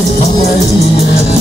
Algumas tem mais direto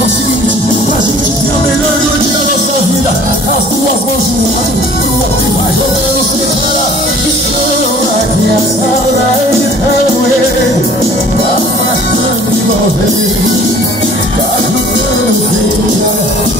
É o seguinte, pra gente ter a melhor noite da nossa vida As duas mãos de um lado pro outro vai jogando sem parar Estou aqui a saudade tá doendo Tá matando igual veneno Tá jogando feio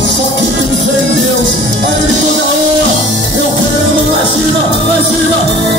Só que tem fé em Deus Aí toda hora eu quero lá cima, lá cima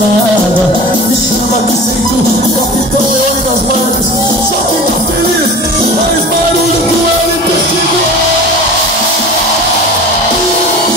nada. Me chama de sem tudo Capitão Leone das Marcas Só tá feliz Faz barulho com ela e persigo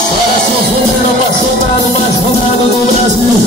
Parece um funeiro apaixonado Mais rodado do Brasil.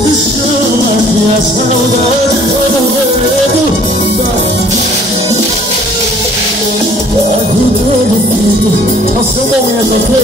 Me chama que a saudade foi no medo Ajudando tudo ao seu momento, ok?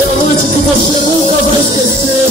É a noite que você nunca vai esquecer.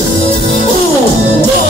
Um, dois,